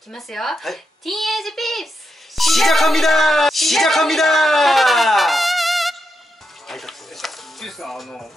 きますよ、はいティーンエイジピース 시작합니다. 시작합니다. 듀스 아の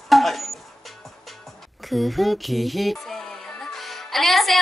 기히 세 안녕하세요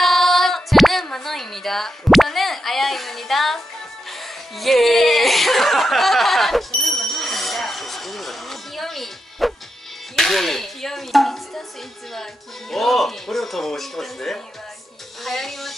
저는 만호입니다 저는 아야입니다 예 저는 만호입니다 귀요미 귀요미 귀요미 1+1はおーこれを多分知ってますね流行りまし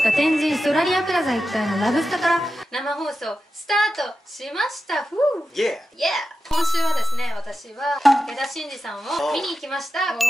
岡天神ストラリアプラザ一帯のラブスタから生放送スタートしました。ふう。 예. Yeah! 今週はですね私は武田真治さんを見に行きました。高校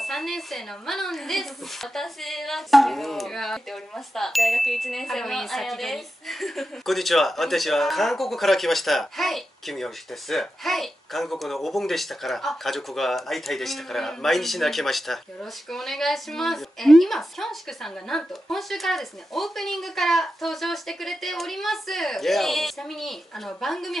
3年生のマノンです。私はですけど見ておりました。大学1年生のあやです。konnichiwa. 私は韓国から来ました。はい。キムヨンシです。はい。韓国のお盆でしたからあ。家族が会いたいでしたからうん毎日泣けました。よろしくお願いします、え今キョンシクさんがなんと今週からですねオープニングから登場してくれております、 Yeah ちなみにあの番組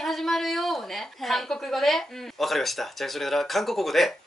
始まるよをね、はい韓国語でわかりました。じゃあそれなら韓国語で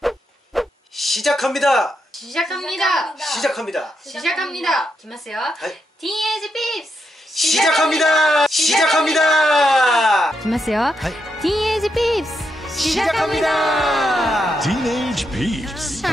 시작합니다。 シジャカミダ 시작합니다。 シジャカミダいきますよ、はい。ティーンエイジピース 시작합니다。 시작합니다。 いきますよ、はい。ティーンエイジピース 시작합니다。 Teenage Peeps.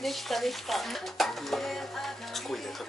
できたできた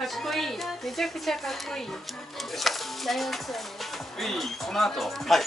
かっこいい。めちゃくちゃかっこいい。大学生です。この後はい。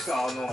さんあの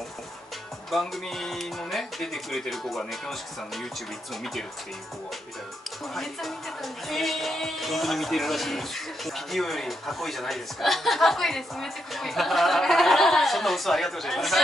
番組のね出てくれてる子がねきょんしきさんの YouTube い。つも見てるってい。う子がい。たよ、めっちゃ見てたんですよ本当に見てるらしい。ですピディオよりかっこい。い。じゃない。ですかかっこい。い。ですめっちゃかっこい。い。そんな嘘ありがとうござい。ます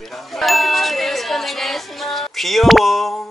ベランダよろしくお願い。しますピヨ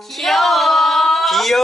ピヨ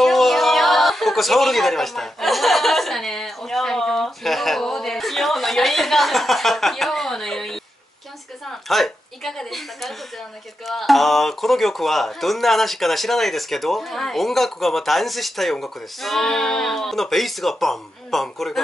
こソウルになりました。思いましたね。お二人とも器用の余韻が。器用の余韻 キョンシクさんはい。いかがでしたか？こちらの曲は。あーこの曲はどんな話かな知らないですけど、はい。音楽がまあダンスしたい音楽です、このベースがバンバン。これが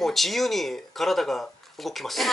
もう自由に体が動きます、わか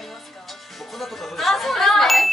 りますか？こんなことどうですあそうですね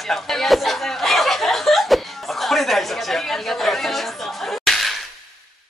しようありがとうございます。あこれで挨拶やありがとうございまし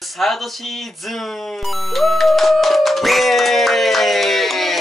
たサードシーズンイエ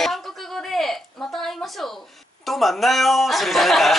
ーイ。韓国語でまた会いましょう。とまんなよそれじゃないか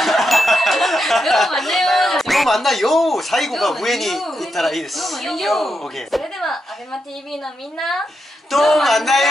どうまんなよ最後が上に行ったらいいです。どうもよオッケーそれではアベマ t v のみんな。とまんなよ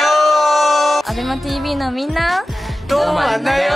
アベマ t v のみんなとまんなよ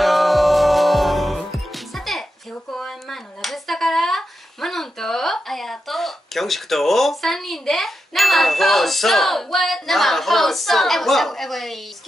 とあやと。京子と。3人で。生放送。生生放送。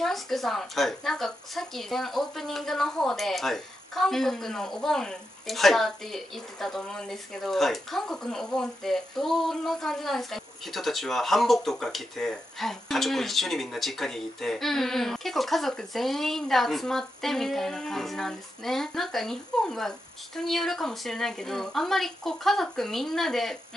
キョンシクさん、はいなんかさっきオープニングの方で、はい韓国のお盆でしたって言ってたと思うんですけど、はい。韓国のお盆ってどんな感じなんですか？人たちは韓服とか着てはい。家族一緒にみんな実家にいて、うんうん、結構家族全員で集まってみたいな感じなんですね、なんか日本は人によるかもしれないけど、あんまりこう家族みんなでって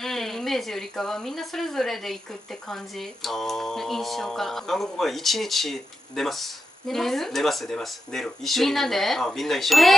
いうイメージよりかはみんなそれぞれで行くって感じあー印象かな。韓国は一日寝ます寝ます？寝ます寝ます。寝る。一緒にみんなで？あみんな一緒に寝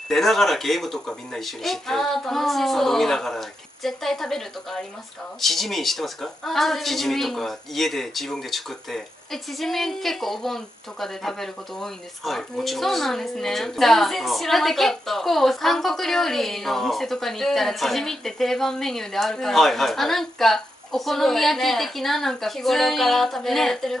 て、寝ながらゲームとかみんな一緒にしてあー楽しそう。飲みながら絶対食べるとかありますか？チヂミ知ってますか？あチヂミとか家で自分で作って。えチヂミ結構お盆とかで食べること多いんですか、はいもちろんそうなんですね。じゃあ全然知らなかった。だって結構韓国料理のお店とかに行ったらうん。チヂミって定番メニューであるから、はいはいはい。あなんかお好み焼き的ななんか日頃から食べられてるる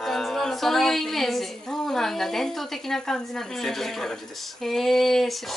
感じなのかなそういうイメージ。そうなんだ。伝統的な感じなんですね。伝統的な感じです、へえしあら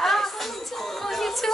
あこんにちは。こんにちは。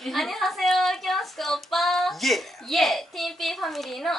アニハセヨキョンシクおっぱイエイ。エー。TP ファミリーの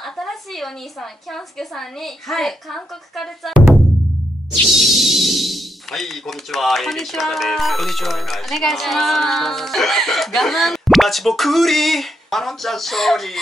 新しいお兄さんキョンシクさんに、はい。韓国カルチャー。はい、こんにちは。こんにちは。こんにちは。お願いします。我慢マチボクリマノンちゃん勝利。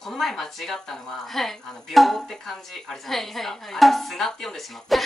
この前間違ったのは、はい。あの秒って漢字あれじゃないですか、はいはいはいあれ砂って読んでしまった。あ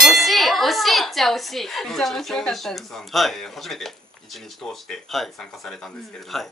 惜しい。惜しいっちゃ惜しい。めっちゃ面白かったですはい。えー初めて一日通してはい。参加されたんですけれども、はい。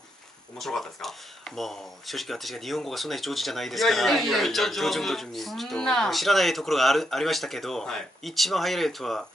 面白かったですか？もう正直私が日本語がそんなに上手じゃないですから。いやいやいやいや上上手手。上手にちょっと知らないところがあるありましたけど、はい。一番ハイライトは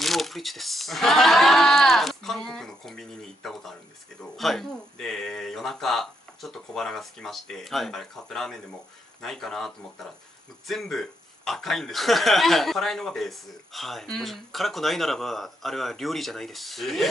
イモプリッチです。韓国のコンビニに行ったことあるんですけど、はい。で夜中ちょっと小腹が空きまして、はい。やっぱりカップラーメンでもないかなと思ったらもう全部赤いんですよね。辛いのがベース。はい、うん。もし辛くないならばあれは料理じゃないです、う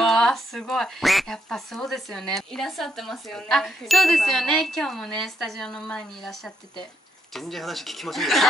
わーすごい。やっぱそうですよね。いらっしゃってますよね。あそうですよね。今日もねスタジオの前にいらっしゃってて。全然話聞きませんでした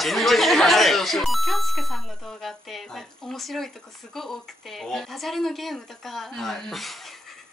全然聞きませんキョンシクさんの動画って、はい。面白いとこすごい多くてお。ダジャレのゲームとか、はい。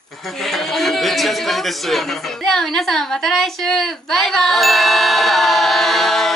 めっちゃ恥ずかしいですでは皆さんまた来週。バイバ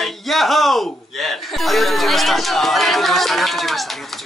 ーイヤッホーありがとうございました。ありがとうございました。ありがとうございました。ありがとう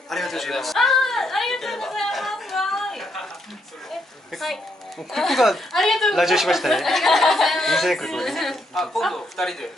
ございましたありがとうございます。ありがとうございます。わーいここがラジオしましたね。あ今度二人でぜ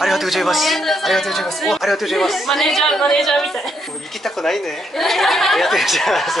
ありがとうございます。ありがとうございます。おありがとうございます。マネージャーマネージャーみたい。もう行きたくないね。ありがとうございます。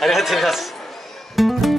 ありがとうございます